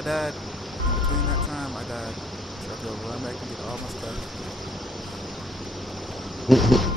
I died. In between that time, I died. So I go run back and get all my stuff.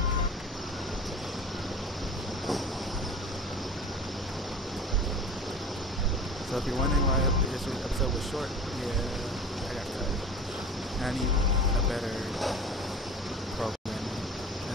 So if you're wondering why this episode was short, yeah, I got cut. I need a better program. I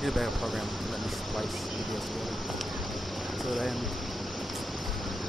need a better program to let me splice videos together. So then,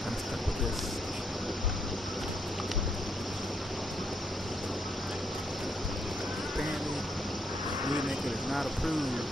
I'm stuck with this. Not approve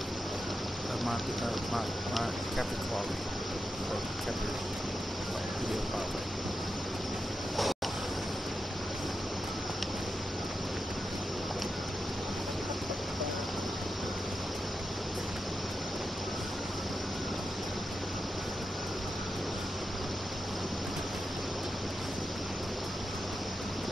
of my uh, my my capture quality or capture video quality.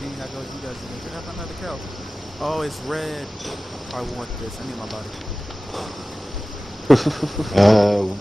King, how goes you guys again? Can I have another cow? Oh, it's red. I want this. I need my body. Uh,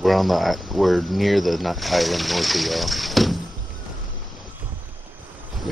we're on the we're near the ni- island north of y'all.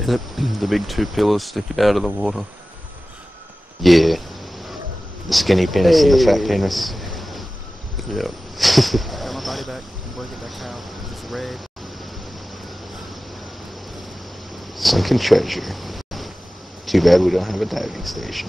The, the big two pillars sticking out of the water. Yeah. The skinny penis and the fat penis. Yeah. Got my body back. I'm going to get that cow. It's red. Sunken treasure. Too bad we don't have a diving station.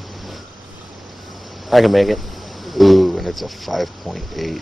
I can make it. Ooh, and it's a 5.8.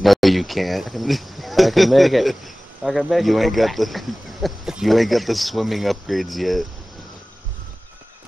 No, you can't. I can, I can make it. I can make You it. ain't Go got the you ain't got the swimming upgrades yet.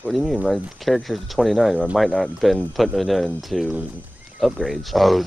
What do you mean? My character's 29. I might not have been putting it into upgrades. Oh.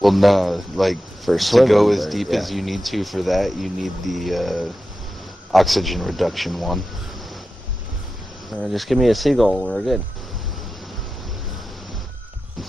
Well, no, like for to swimming. go as deep yeah. as you need to for that, you need the uh, oxygen reduction one. Uh, just give me a seagull and we're good. You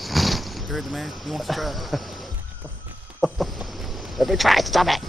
heard the man. He wants to try. Let me try. Stop it.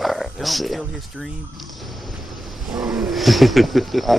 Alright, Don't let's see. kill his dream. I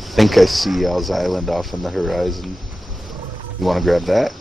think I see y'all's island off in the horizon. You want to grab that?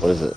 What is it?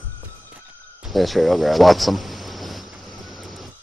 Yeah, sure, I'll grab it. Flotsam.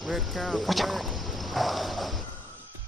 Red cow, Watch out.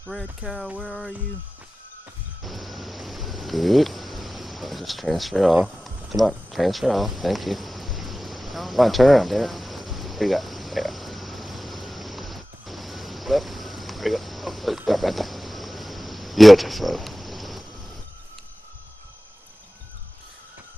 Red cow, where are you? Good. I'll just transfer all. Come on, transfer all. Thank you. Come on, turn around, damn it. cow. Here you go. There you go. Up. There you go. Oh, right, there. Beautiful.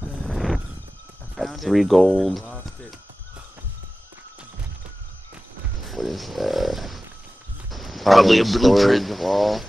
Uh, Got three gold. I lost it. What is that? Probably a Storage blueprint. Wall.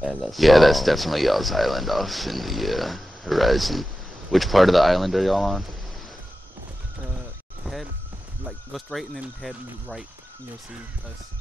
And a Yeah, that's definitely y'all's island off in the uh, horizon. Which part of the island are y'all on? Uh, head, like, go straight and then head right. and You'll see us.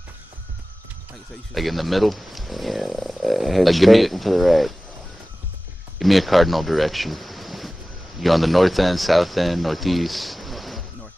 Like I said, you should Like in the middle? Yeah, uh, head Like, give me straight and to the right. Give me a cardinal direction. You on the north end, south end, northeast, north, north, north.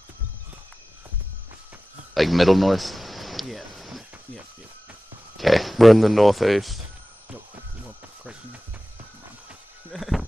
Like middle north? Yeah, yeah, yeah. Okay. We're in the northeast. Nope. Well, correct me. Come on.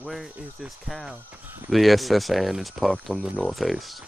Where is this cow? The SS Anne is parked on the northeast.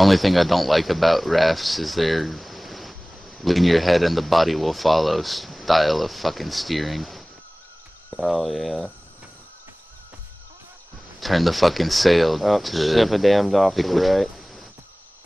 Only thing I don't like about rafts is their lean your head and the body will follow style of fucking steering. Oh yeah. Turn the fucking sail Oh, to. ship a damned off to the right.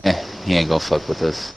Eh, he ain't gonna fuck with us.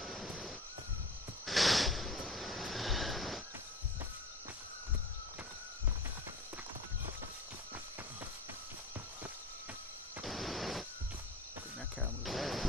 That cow moves fast.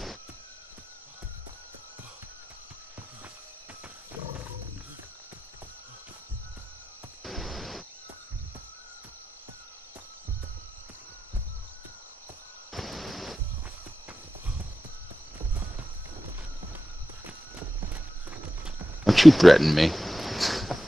Don't you threaten me.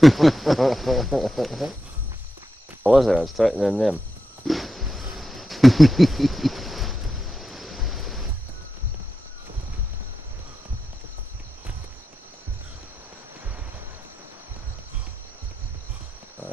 What was it? I was threatening them. I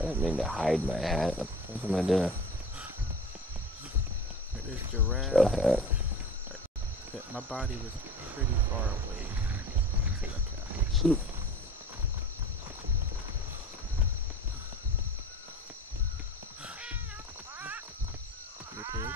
didn't mean to hide my hat. What am I doing? It is giraffe. Show hat. Yeah, my body was pretty far away. See that cow. You pig?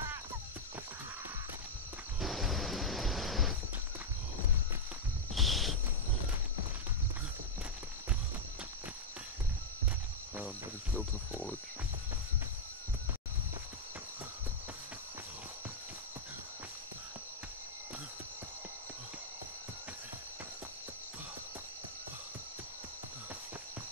Um, I just built a forge.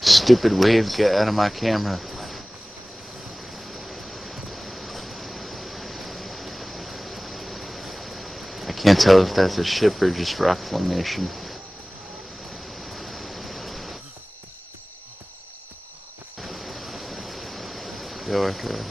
Stupid wave, get out of my camera. I can't tell if that's a ship or just rock formation. Yeah, okay.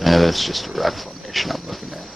Yeah, that's just a rock formation I'm looking at.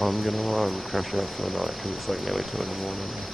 I'm gonna um, crash out for the night because it's like nearly 2 in the morning.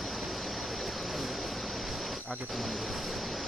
I'll get the money.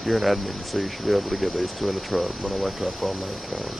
You're an admin, so you should be able to get these two in the truck. When I wake up, I'll make, um,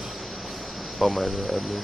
I'll make an admin.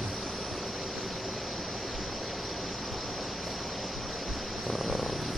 Um,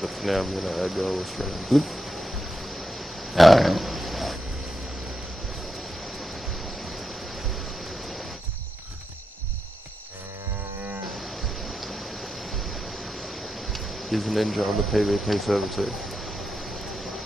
but for now, I'm gonna add goal streams. Alright. He's a ninja on the PvP server too.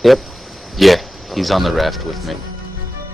Yep. Yeah, he's on the raft with me.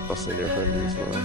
I'll send you a friend as well.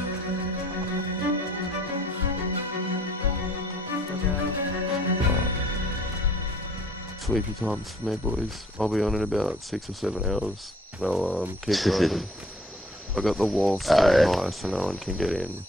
Sleepy times for me, boys. I'll be on in about six or seven hours. And I'll um, keep grinding. I got the walls still Alright. high so no one can get in.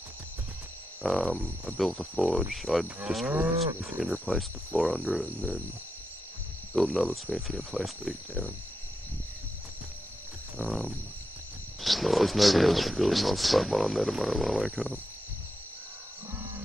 Um, I built a forge. I destroyed the smithy and replaced the floor under it, and then built another smithy and placed it down. Um, Slow if up there's no reason to for build, and I'll just slap one on there tomorrow when I wake up.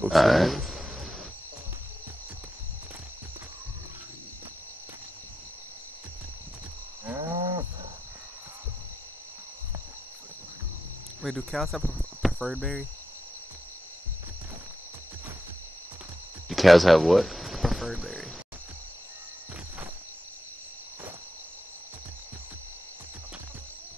What's Alright. that? Wait, do cows have a preferred berry? Do cows have what? Preferred berry.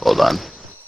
Hold on.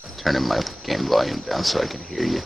I'm turning my game volume down so I can hear you.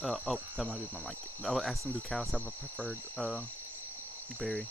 Uh, oh, that might be my mic. I was asking, do cows have a preferred uh berry?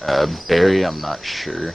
Uh, Barry, I'm not sure.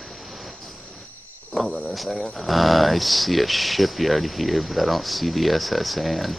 Hold on a second. Uh, I see a shipyard here, but I don't see the SS Anne.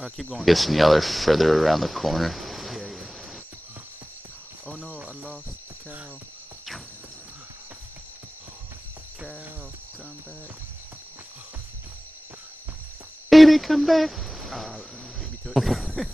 Uh, keep going. I'm guessing y'all are further around the corner. Yeah, yeah. Oh no, I lost the cow. Cow, come back. Baby, come back. Uh, beat me to it.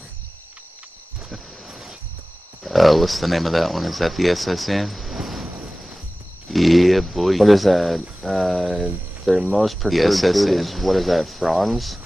Uh, what's the name of that one? Is that the SS Anne? Yeah, boy. What is that? Uh, their most preferred that's food is what is that? Fronds?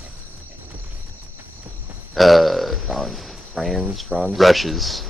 Uh, Fronds? Fronds? Fronds? rushes.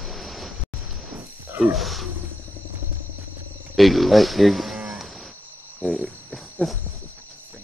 Oof. Big oof. Like, you're, you Dang,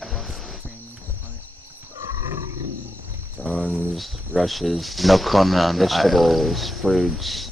I lost the team on it. Fronds, rushes, No Island. vegetables, fruits,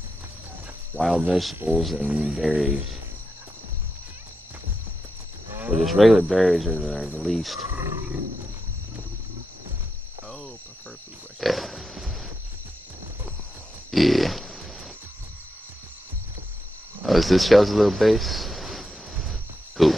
wild vegetables, and berries. But just regular berries are the, are the least. Oh, preferred food question. Yeah. Yeah. Oh, is this y'all's little base? Cool.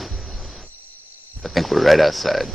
I think we're right outside.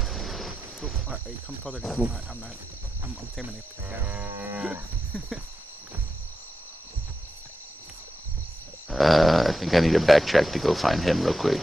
Cool. Alright, come further. I'm not. I'm not. I'm, I'm taming a cow. Uh, I think I need to backtrack to go find him real quick.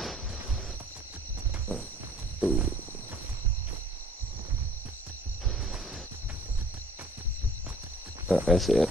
I see it.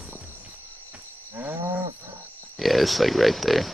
Yeah, it's like right there.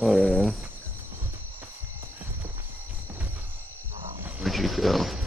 Oh yeah. Where'd you go?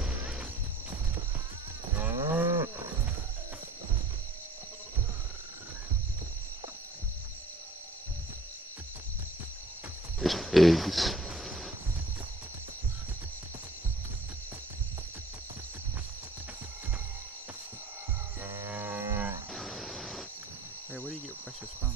Hey, where do you get brushes from?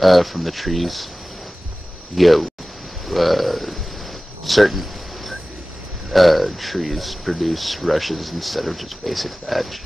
Uh, from the trees. You get uh, certain uh, trees produce rushes instead of just basic thatch.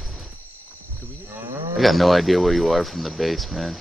Do we hit? I got no idea where you are from the base, man.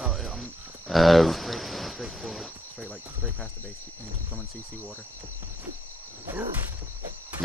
Oh, yeah, I'm Uh, straight, straight forward, straight like straight past the base, and keep coming CC water.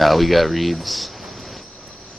No, we got reeds.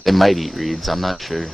They might eat reeds, I'm not sure.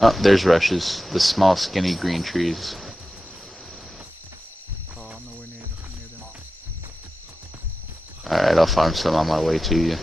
Oh, there's rushes. The small, skinny green trees. Oh. Alright, I'll farm some on my way to you.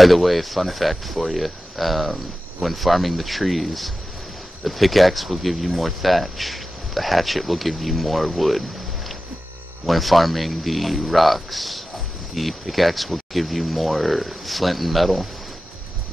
By the way, fun fact for you. Um, when farming the trees, the pickaxe will give you more thatch. The hatchet will give you more wood. When farming the rocks, the pickaxe will give you more flint and metal,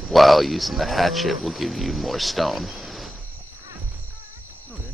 while using the hatchet will give you more stone. Okay.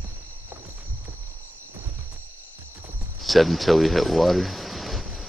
Said until we hit water.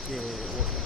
Yeah,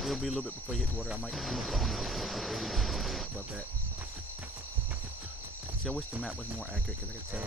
it'll be a little bit before you hit water. I might come up on the above that. See, I wish the map was more accurate because I could tell you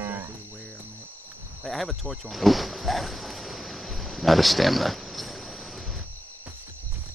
exactly where I'm at. Like, I have a torch on. Oh. Not a stamina.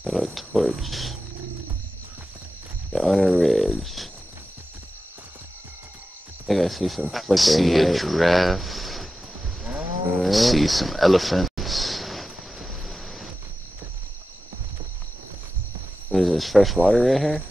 Got a torch. Got on a ridge. I think I see some flickering See a light. giraffe. Uh, See some elephants. What is this, fresh water right here?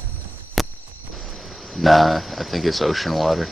Nah, I think it's ocean water.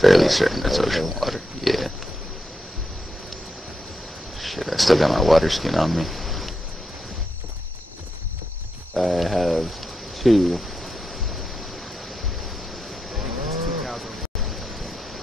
Fairly certain it's ocean water. Yeah. Shit, I still got my water skin on me. I have two. There's two cows over there.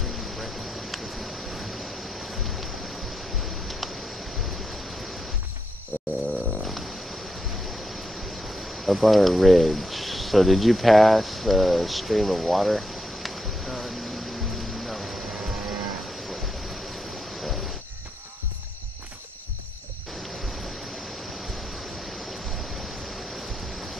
Drinking bread and Uh, up on a ridge. So did you pass a stream of water? Uh, no.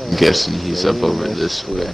I'm guessing he's up over Very this way.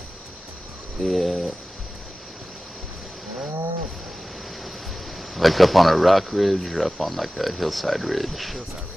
Yeah. Like up on a rock ridge or up on like a hillside ridge. Hillside Ridge.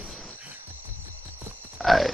Alright.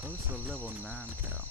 Close to level 9 cow.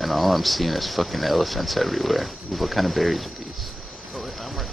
And all I'm seeing is fucking elephants everywhere. Ooh, what kind of berries are these? Oh, wait, I'm right.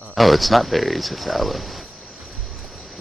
Uh, Oh, it's not berries, it's aloe.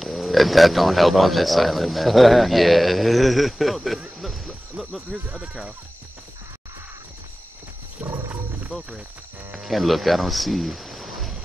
Uh, That, that don't help on this island, man. yeah. oh, look, look, look, look, here's the other cow. They're both red. Can't look, I don't see you.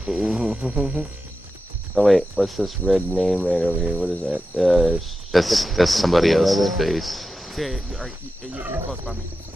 oh wait, what's this red name right over here? What is that? Uh, That's that's somebody else's base. See, you are, you, you're, you're close by me. Close by me.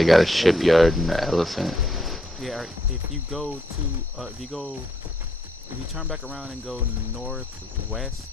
They got a shipyard and an elephant. Yeah, if you go to, uh, if you go, if you turn back around and go northwest,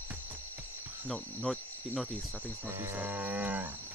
no, north, northeast, I think it's northeast.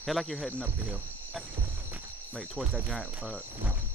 Head like you're heading up the hill, like towards that giant uh, mountain.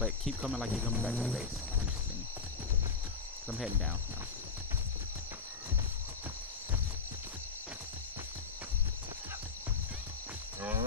Like keep coming like you're coming back to the base. I'm heading down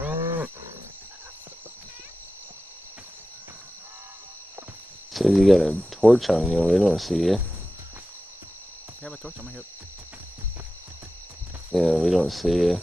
now. So you got a torch on you. We don't see you. I have a torch on my hip. Yeah, we don't see you.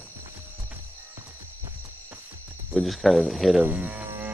We just kind of hit a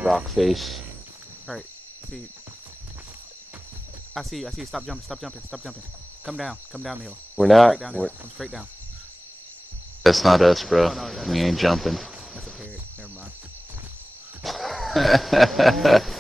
rock face. Alright, see. I see you, I see you. Stop jumping, stop jumping, stop jumping. Come down, come down the hill. We're not. Straight down We're. Come straight down. That's not us, bro. Oh, no, we ain't jumping. That's a parrot. Never mind.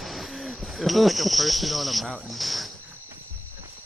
It looks like a person on a mountain.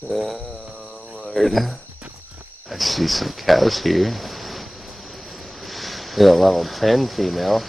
oh, Lord. I see some cows here. You're a level 10 female.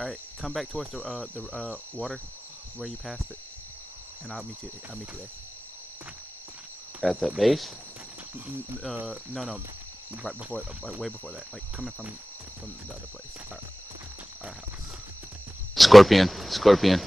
Alright, come back towards the uh the uh water where you passed it. And I'll meet you I'll meet you there. At the base? N- n- Uh no no right before uh, way before that. Like coming from from the other place. Our, our house. Scorpion, scorpion.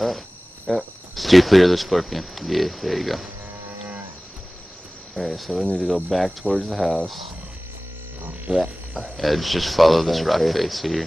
Uh, uh. Oh, yeah. Stay clear of the scorpion. Yeah, there you go. Alright, so we need to go back towards the house. Yeah. Yeah, just follow this rock Okay. face here.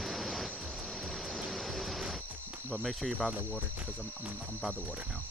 But make sure you're by the water because I'm, I'm I'm by the water now.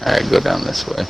Alright, go down this way.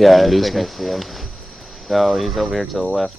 Yeah, I you lose think I see him. No, he's over here to the left.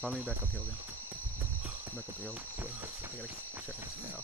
Follow me back uphill then. Back uphill. Wait, I gotta check this cow.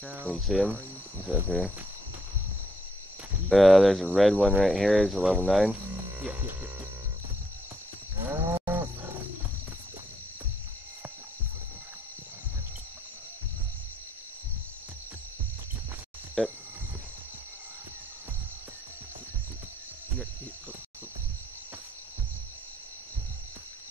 Cow. Can you see him? you? He's up here. Uh, there's a red one right here. It's a level 9.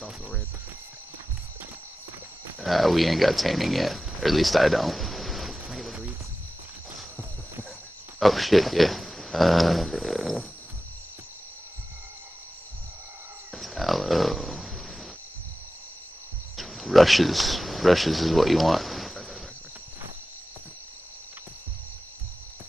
Level. It's also red. Uh, we ain't got taming yet. Or at least I don't. Can I get the reeds? Oh shit, yeah. Uh, Yeah. aloe. Rushes. Rushes is what you want.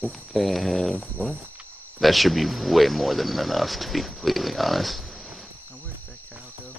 Okay, I have. What? That should be way more than enough, to be completely honest. Oh, where's that cow go?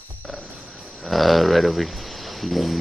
Uh, right over here.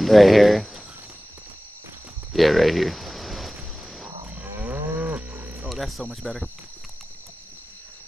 Right here. Yeah, right here. Oh, that's so much better.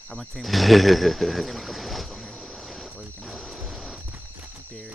I'm gonna tame, I'm gonna tame a couple cows on here. So we can have dairy.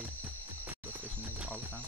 Go fishing nigga all the time.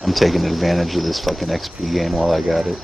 I'm taking advantage of this fucking XP game while I got it.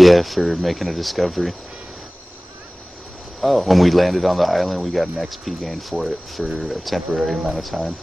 Yeah, for making a discovery. Oh, When we landed on the island, we got an XP gain for it for a temporary amount of time.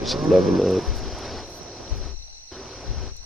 Just level up. Oh,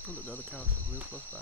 look, the other cows are real close by.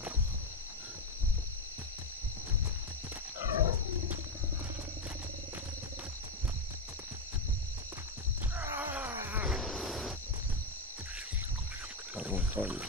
I won't find it.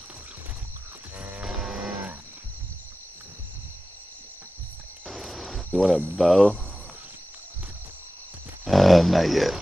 You want a bow? Uh, not yet.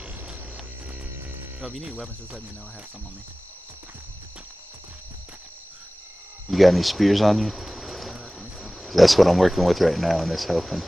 So if you need weapons, just let me know. I have some on me. You got any spears on you? I can make some. That's what I'm working with right now, and it's helping.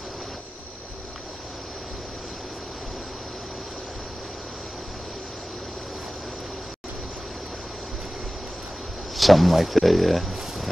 Something like that, yeah.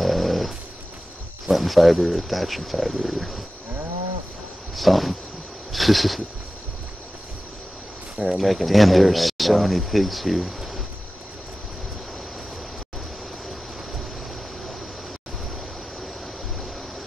Uh, planting fiber or thatching fiber something. Here, I'm making Damn, are right so now. many pigs here.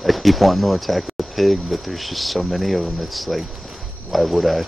I keep wanting to attack the pig, but there's just so many of them. It's like, why would I?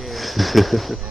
Yeah.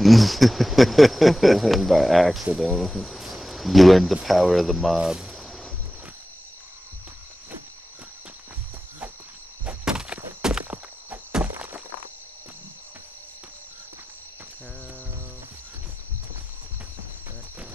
By accident. you learned the power of the mob.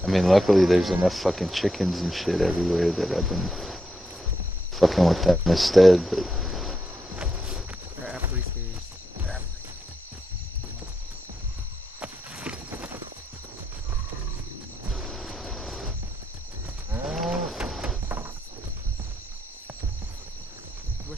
I mean, luckily there's enough fucking chickens and shit everywhere that I've been fucking with them instead. But Or after these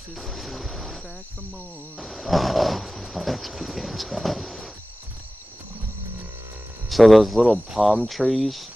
to come back for more. uh, my XP game's gone. So those little palm trees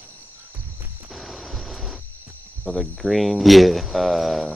with a green, Yeah, uh,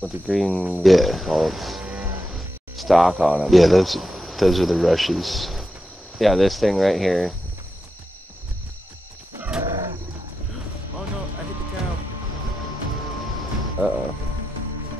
with the green, Yeah. what you call it, stock on them. yeah, those those are the rushes. Yeah, this thing right here. Oh no, I hit the cow. Uh oh.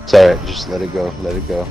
It's alright, just let it go, let it go.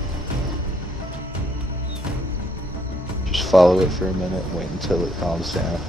Just follow it for a minute, wait until it calms down.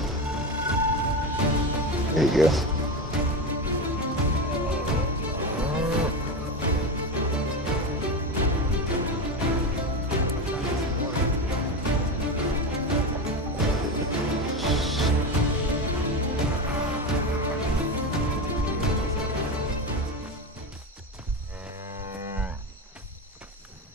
There you go.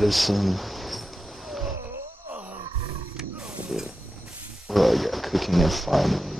Medicine. Got cooking and farming.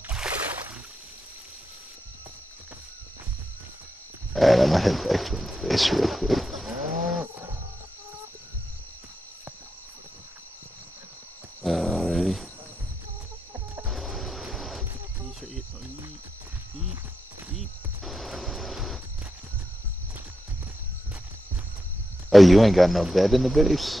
Oh, you ain't got no bed in the base?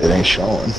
It ain't showing.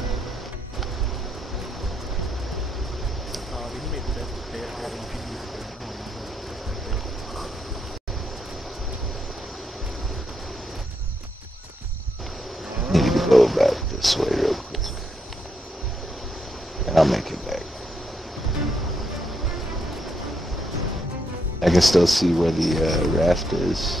Can still see where the uh, raft is.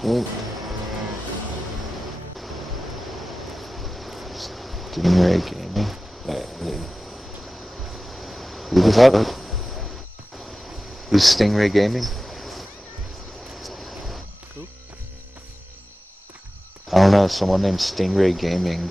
Mm, Stingray Gaming. alright, Who the fuck? Who's Stingray Gaming? Who? I don't know. Someone named Stingray Gaming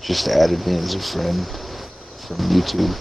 just added me as a friend from YouTube.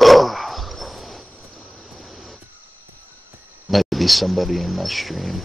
Might be somebody in my stream.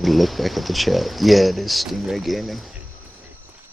Look back at the chat. Yeah, it is Stingray Gaming.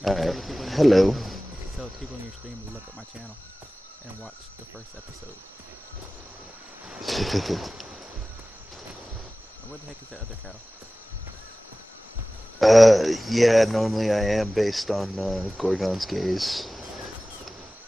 Alright. Hello. Tell people in your stream to look at my channel and watch the first episode. What the heck is that other cow? Uh, yeah, normally I am based on uh, Gorgon's gaze.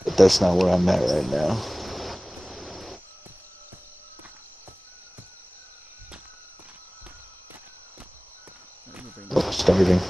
But that's not where I'm at right now. That.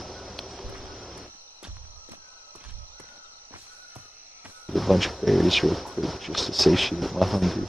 a bunch of berries real quick just to satiate my hunger.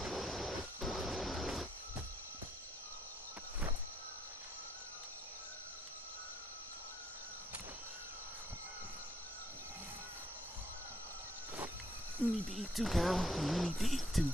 You need to eat too, cow. You need to eat too.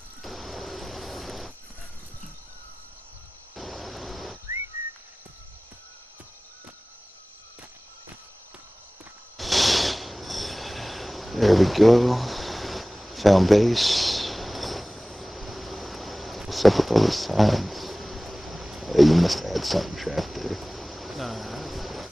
There we go. Found base. What's up with all the signs? Oh, you must have had something trapped there. No,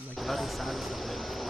like a lot of signs and stuff. that-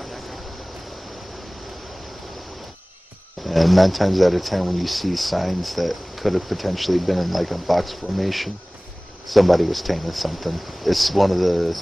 I got- And nine times out of ten, when you see signs that could have potentially been in like a box formation, somebody was taming something. It's one of the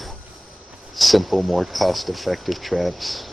simple, more cost-effective traps.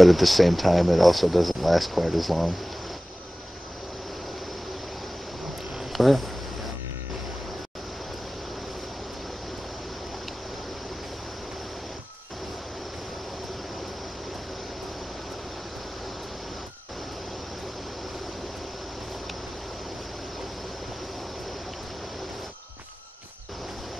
But at the same time, it also doesn't last quite as long. No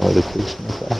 other creeks nearby.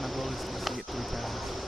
My goal is just to get three times.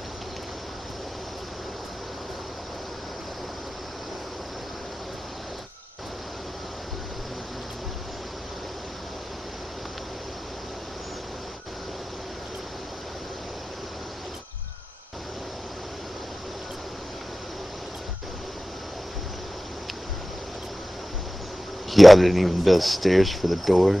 Y'all didn't even build stairs for the door.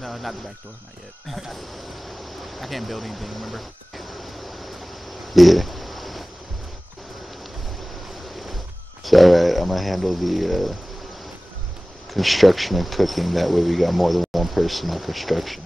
No, not the back door, not yet. I can't build anything, remember? Yeah. It's alright, I'm gonna handle the uh, construction and cooking. That way we got more than one person on construction.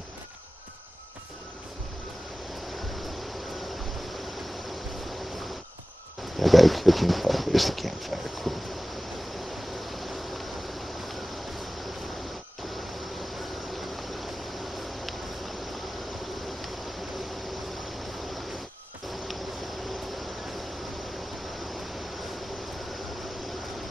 I got a cooking pot. There's the campfire. Cool.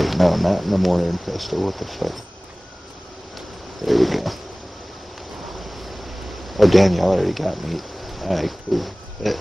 Wait, no, not in the mortar and pesto. What the fuck? There we go. Oh, damn, y'all already got meat. Alright, cool. Eh. Bet.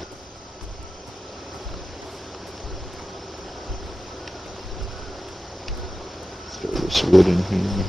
Throw this wood in here.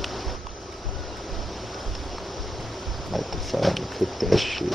Light the fire and cook that shit.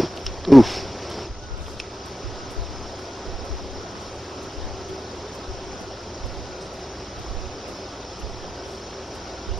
Oof.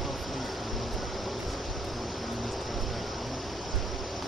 Hopefully, um, once I close, um, bring this cat back home,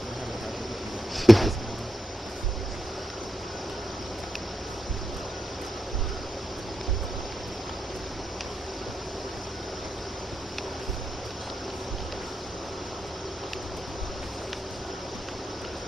we'll have a happy with the-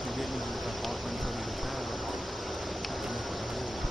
The good news is if I offer him for me to travel, I can make it a herd.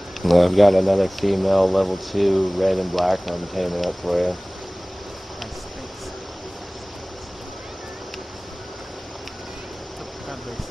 Well, I've got another female level two red and black. I'm taming up for you. Nice, thanks. Oh, found a base.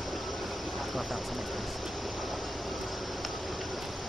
Oh, I found some base.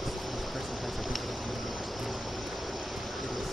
This, this person has a big enough name. Um, it is.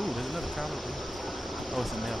Ooh, there's another cow over there. Oh, it's a male.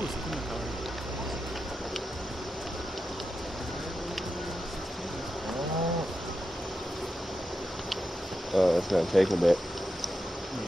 Ooh, it's a female cow. Uh, it's gonna take a bit.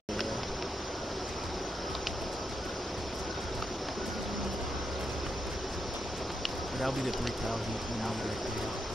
Yeah. That'll be the three cows you you know right there.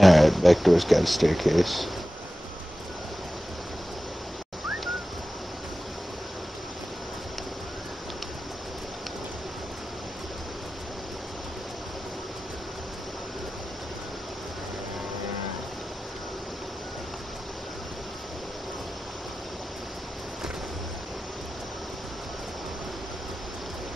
Alright, back door's got a staircase.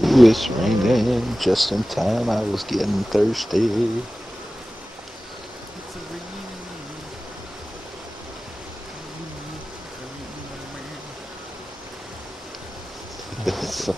Ooh, it's raining just in time. I was getting thirsty. It's a ring. So,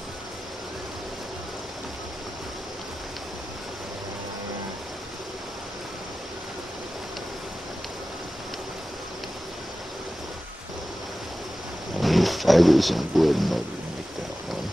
I need fibers and wood in order to make that one.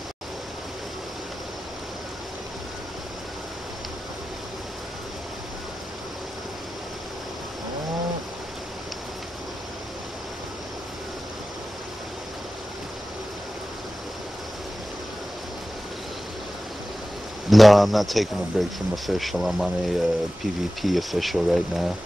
No, I'm not taking a break from official. I'm on a uh, PvP official right now.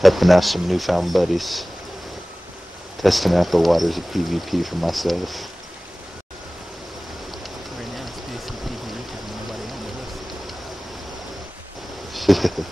Helping out some newfound buddies. Testing out the waters of PvP for myself. Right now, it's basically PvE because nobody on the list.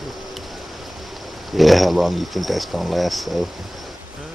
yeah, how long you think that's gonna last though? Uh,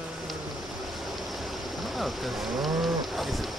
I don't know,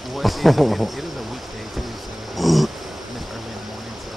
well, it's, it's, a- it is a weekday too, so uh, and it's early in the morning, so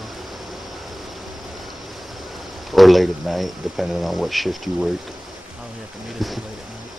Or late at night, depending on what shift you work. oh yeah, for me this is late at night.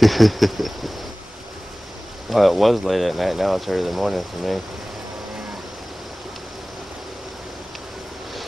well, it was late at night. Now it's early in the morning for me.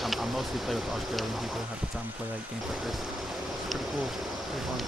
I'm, I mostly play with Australian people. Have the time to play like games like this. It's pretty cool. Pretty fun.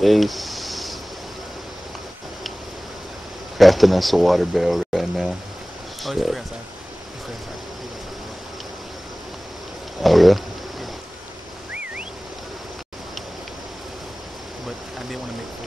Base. Crafting us a water barrel right now. Oh, it's Shit. free outside. It's free outside. Free outside. Oh really? But I did want to make four.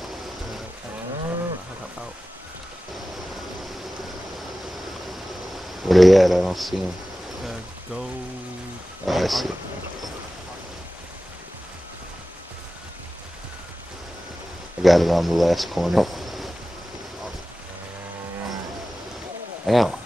To uh, hook up out. Where they at? I don't see them. Uh, go. Oh, I see. I got it on the last corner. Oh. Ow.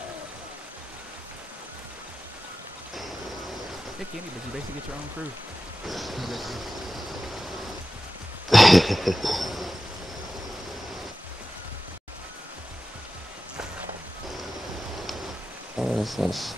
Yeah, Kenny, but you basically get your own crew. What is this?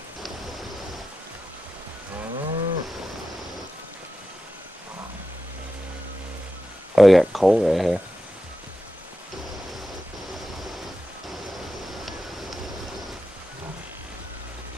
Oh, we got coal right here.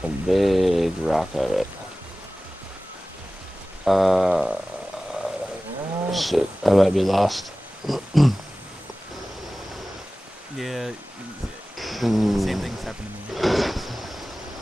A big rock of it. Uh, shit, I might be lost. Yeah, Hmm. same things happen to me.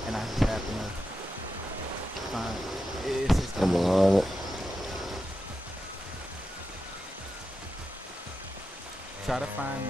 And I just happen to find it's just Come on. try to find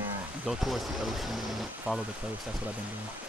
go towards the ocean and follow the coast. That's what I've been doing.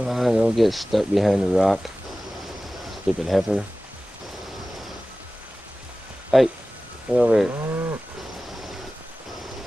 Come on, don't get stuck behind the rock. Stupid heifer. Hey, get over here.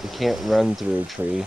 You can't run through a tree.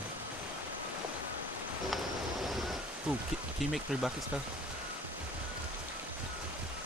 Ooh, can, can you make three buckets though?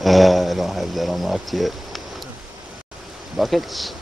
Uh, I don't have that unlocked yet. Buckets?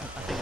I I think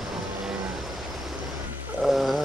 I Uh,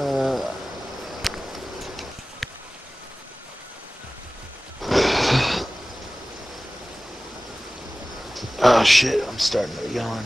Oh shit, I'm starting to yawn.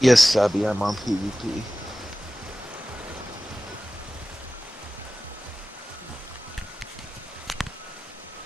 Yes, Sabi, I'm on PvP.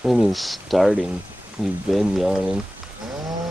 what do you mean starting? You've been yawning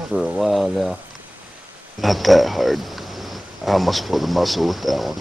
for a while now. Not that hard. I almost pulled a muscle with that one.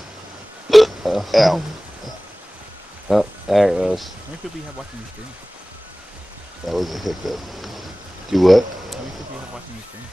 Uh, Ow. Oh, there it was. How could people you have watching your stream? That was a hiccup. Do what? Watching your stream?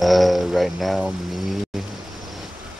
Uh, right now, me,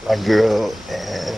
my girl, and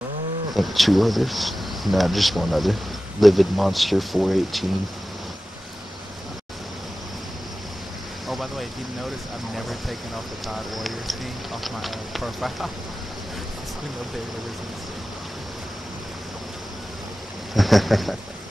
I think two others. No, just one other. Livid Monster 418. Oh, by the way, if you notice, I've never taken off the COD Warriors thing off my uh, profile. it's been up there ever since.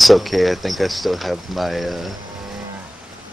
It's okay. I think I still have my uh,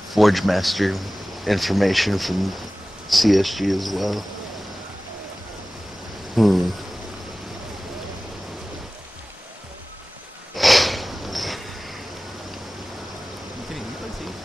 Forge Master information from CSG as well. Hmm. You kidding? You play Siege?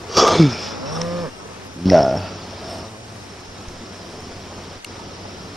Nah,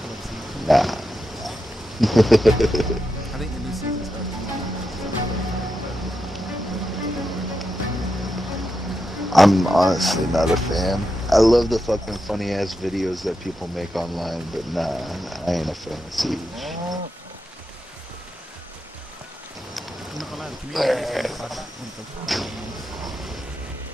I love Siege. nah. I'm honestly not a fan. I love the fucking funny ass videos that people make online, but nah, I ain't a fan of Siege.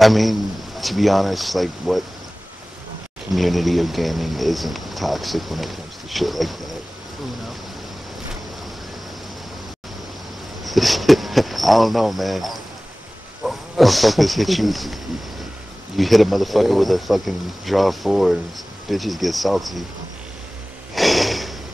I mean, to be honest, like what community of gaming isn't toxic when it comes to shit like that? Uno. I don't know, man. Motherfuckers hit you. You hit a motherfucker with a fucking draw four, and bitches get salty.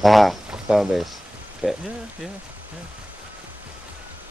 Ah, found base. Okay. Yeah, yeah, yeah.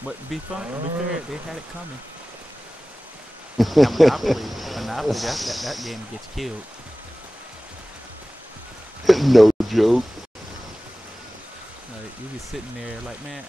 But be fun, be fair, they had it coming. Monopoly, Monopoly, that, that, that game gets killed. no joke. Like, you be sitting there like, man,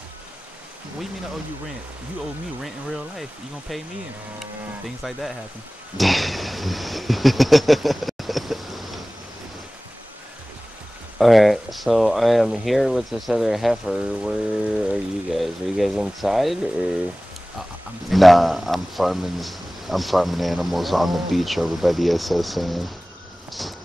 what do you mean I owe you rent? You owe me rent in real life. You gonna pay me? And things like that happen. Alright, so I am here with this other heifer. Where are you guys? Are you guys inside or? Uh, I'm Nah, I'm farming. I'm farming animals on the beach over by the SS Anne.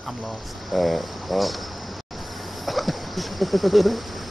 I'm lost. Alright, well.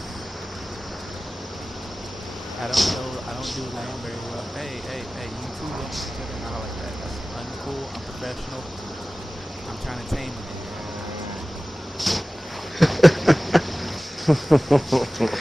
I don't know. I don't do land very well. Hey, hey, hey, you two don't each other not like that. That's uncool, unprofessional. I'm trying to tame you.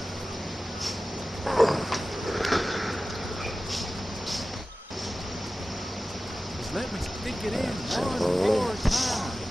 Just let me stick it in one more time.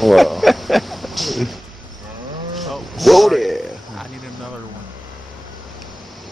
Well, Oh, Whoa sorry. there! I need another one.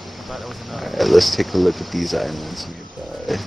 I thought that was another. Alright, let's take a look at these islands nearby.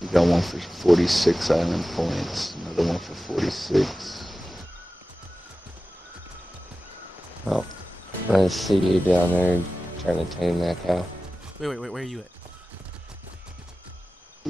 We got one for 46 island points, another one for 46. Oh, I see you down there trying to tame that cow. Wait, wait, wait. Where are you at?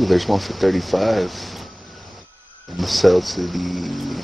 Ooh, there's one for 35. I'm gonna sell to the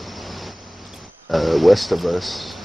uh, west of us.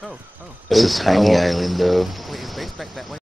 Oh, oh. This is Hey, Tiny oh. Island, though. Wait, is base back that way?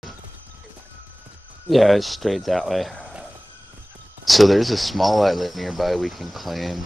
Yeah, it's straight that way. So there's a small island nearby we can claim.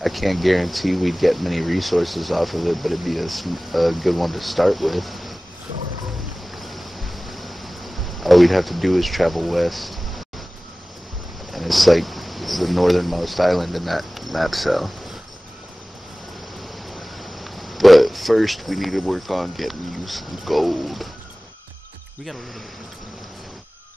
I can't guarantee we'd get many resources off of it, but it'd be a, a good one to start with. All we'd have to do is travel west. And it's like the northernmost island in that map cell. But first, we need to work on getting you some gold. We got a little bit more.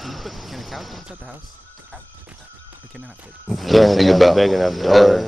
Can you put can a couch inside the house? Or can it not fit? Yeah, Think about- big enough door. Uh,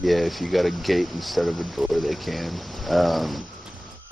yeah, if you got a gate instead of a door, they can. Um,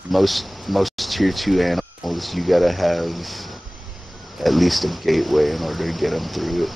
most most tier two animals, you gotta have at least a gateway in order to get them through it.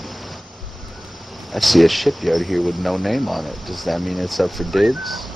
I see a shipyard here with no name on it. Does that mean it's up for dibs?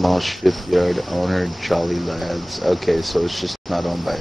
Small shipyard owner, Jolly Lads. Okay, so it's just not owned by.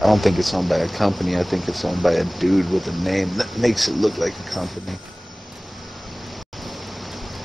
I don't think it's owned by a company. I think it's owned by a dude with a name that makes it look like a company.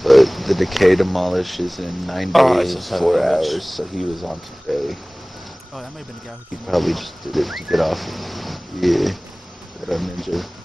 But The decay demolish is in nine Oh, it's days, a four of a hours, so he was on today. Oh, that might have been the guy who He came. probably just did it to get off. Yeah, what a ninja.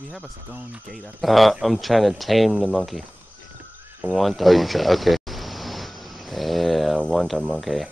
We have a stone gate. I think. Uh, I'm trying to tame the monkey. I want the Oh, you monkey. try. Okay, Yeah, I want a monkey.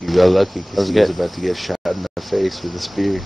you got lucky because he get- was about to get shot in the face with a spear.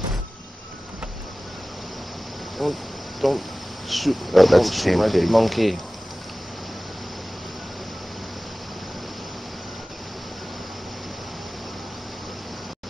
Don't shoot. Oh, that's don't a shoot my pig. monkey.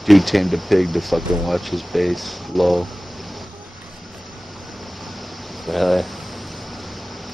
Dude tamed a pig to fucking watch his base. Lol. Really?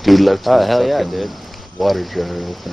Dude left Oh, hell yeah, dude. water jar open.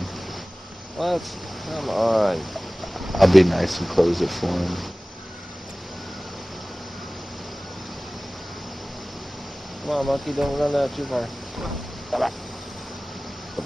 What? Come on. I'll be nice and close it for him. Come on, monkey, don't run out too far. Come back.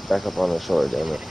Back up on the shore, damn it.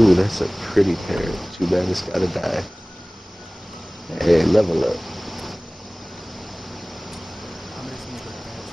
Ooh, that's a pretty parrot. Too bad it's gotta die. Hey, level up. I'm just gonna go back to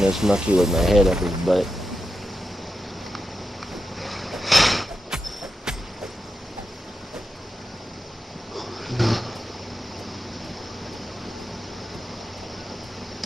the Keep on this monkey with my head up his butt.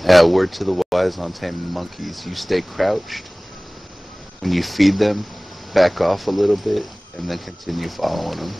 Yeah, word to the wise on tame monkeys. You stay crouched. When you feed them, back off a little bit, and then continue following them.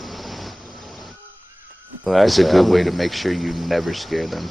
Well, It's a good way to make sure you never scare them.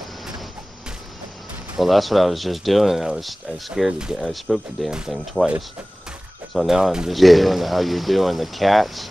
Well, that's what I was just doing. And I was I scared the I spooked the damn thing twice. So now I'm just Yeah. doing how you're doing the cats.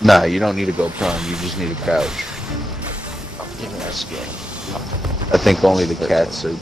Nah, you don't need to go prone. You just need to crouch. Give me that skin. I think only the cats are.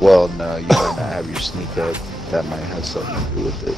Well, no, you might not have your sneak up. That might have something to do with it.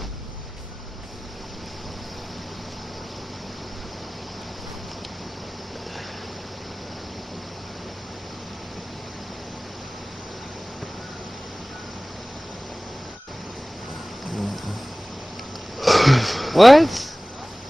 What?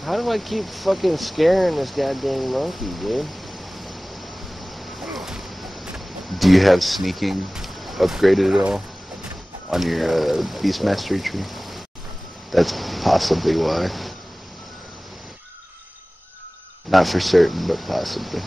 How do I keep fucking scaring this goddamn monkey, dude? Do you have sneaking upgraded at all on your uh, beast mastery tree? That's possibly why. Not for certain, but possibly.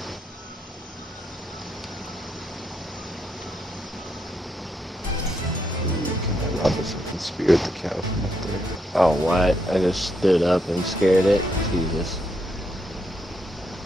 Oh, what? I just stood up and scared it. Jesus.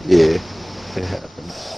Yeah, it happens.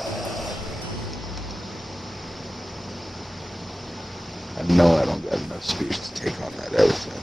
I know I don't got enough spears to take on that elephant.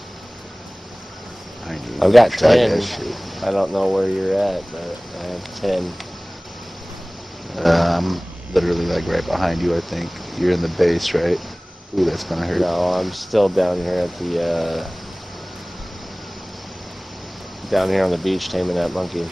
I need I've got to try 10. that shit. I don't know where you're at, but I have 10. Uh, I'm literally like right behind you, I think. You're in the base, right? Ooh, that's gonna hurt. No, I'm still down here at the, uh... Down here on the beach taming that monkey.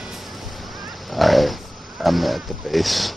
Alright, I'm at the base.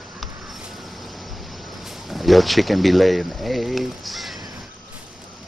Your chicken be laying eggs.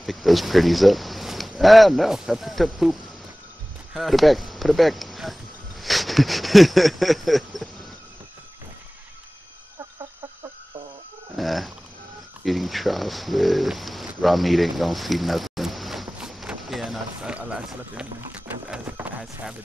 Pick those pretties up. Ah, no, I picked up poop. Put it back, put it back. Ah, feeding trough with raw meat ain't gonna feed nothing. Yeah, no, I just, I, I, I just in there as, as, as habit.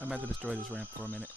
I'm about to destroy this ramp for a minute.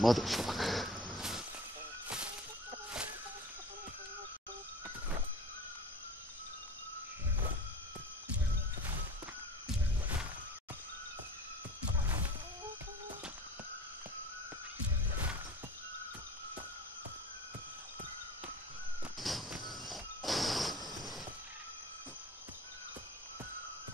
Motherfucker.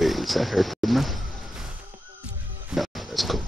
Wait, is that her Goodman? No, that's Cobalt.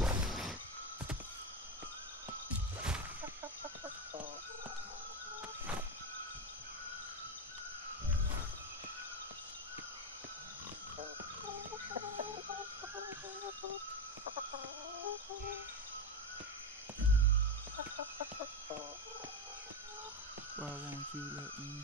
Why won't you let me?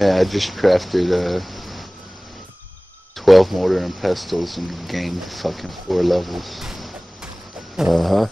Yeah, I just crafted uh, 12 mortar and pestles and gained fucking four levels. Uh huh.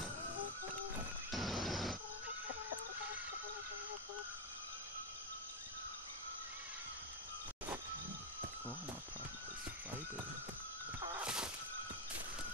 Oh, my profit.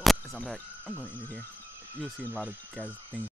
Oh, as I'm back, I'm going to end it here. You'll see a lot of guys things